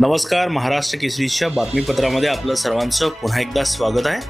नमस्कार महाराष्ट्र केसरीच्या बातमीपत्रामध्ये आपलं सर्वांचं पुन्हा एकदा स्वागत आहे.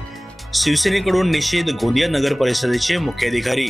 शिवसेनेकडून निषेध गोंदिया नगर परिषदेचे मुख्याधिकारी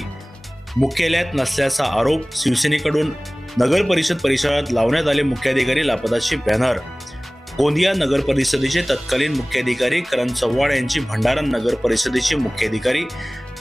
मुख्यालयात नसल्याचा आरोप शिवसेनेकडून नगर परिषद परिसरात लावण्यात आले मुख्याधिकारी लापताचे बॅनर. गोंदिया नगर परिषदेचे तत्कालीन मुख्याधिकारी करण चव्हाण यांची भंडारा नगर परिषदेचे मुख्याधिकारी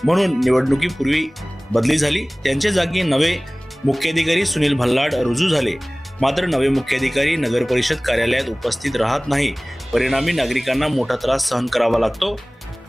म्हणून निवडणुकीपूर्वी बदली झाली. त्यांच्या जागी नवे मुख्याधिकारी सुनील भल्लाड रुजू झाले. मात्र नवे मुख्याधिकारी नगर परिषद कार्यालयात उपस्थित राहत नाही. परिणामी नागरिकांना मोठा त्रास सहन करावा लागतो.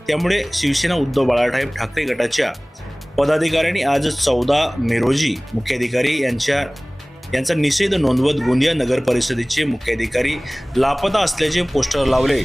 त्यामुळे शिवसेना उद्धव बाळासाहेब ठाकरे गटाच्या पदाधिकाऱ्यांनी आज चौदा मे रोजी मुख्याधिकारी यांच्या यांचा निषेध नोंदवत गोंदिया नगर परिषदेचे मुख्याधिकारी लापता असल्याचे पोस्टर लावले.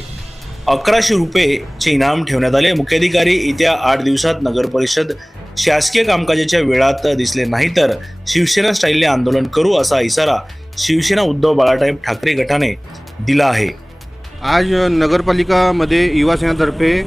अकराशे रुपयेचे इनाम ठेवण्यात आले. मुख्याधिकारी येत्या आठ दिवसात नगर परिषद शासकीय कामकाजाच्या वेळात दिसले नाही तर शिवसेना स्टाईलने आंदोलन करू असा इशारा शिवसेना उद्धव बाळासाहेब ठाकरे गटाने दिला आहे. आज नगरपालिकामध्ये युवासेनातर्फे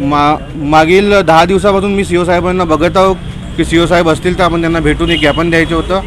मा मागील दहा दिवसापासून मी सी ओ साहेबांना बघत आहो. की सी ओ साहेब असतील तर आपण त्यांना भेटून एक ज्ञापन द्यायचं होतं.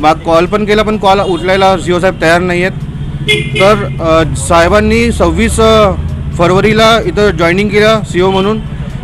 मग कॉल पण केला पण कॉल उचलायला सी ओ साहेब तयार नाही आहेत तर साहेबांनी सव्वीस फरवरीला इथं जॉईनिंग केलं सी ओ म्हणून.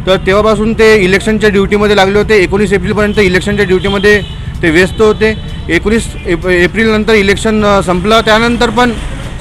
तर तेव्हापासून ते इलेक्शनच्या ड्युटीमध्ये लागले होते. एकोणीस एप्रिलपर्यंत इलेक्शनच्या ड्युटीमध्ये ते व्यस्त होते. एकोणीस एप एप्रिलनंतर इलेक्शन संपलं. त्यानंतर पण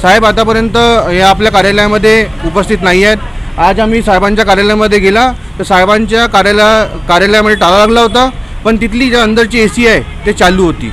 साहेब आतापर्यंत या आपल्या कार्यालयामध्ये उपस्थित नाही आहेत. आज आम्ही साहेबांच्या कार्यालयामध्ये गेला. तर साहेबांच्या कार्यालया कार्यालयामध्ये टाळा लागला होता. पण तिथली ज्या अंदरची ए सी आहे ते चालू होती.